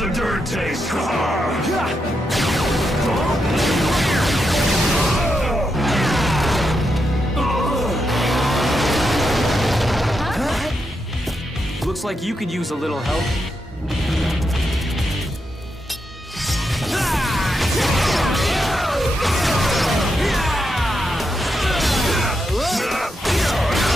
the dirt taste? Looks like you could use a little help.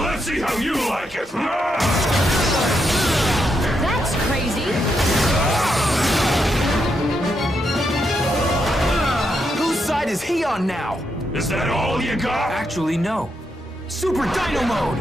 Let's see how you like it. Is he on now? Is that all you got? Actually, no. Super Dino Mode!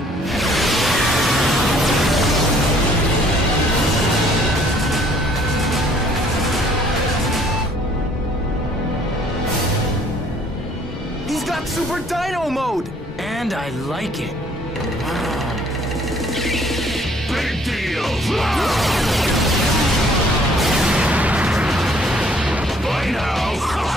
He's got Super Dino Mode! And I like it.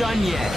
Done yet.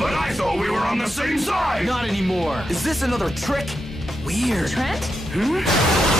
But I thought we were on the same side. Not anymore. Is this another trick? Weird. Trent? Hmm?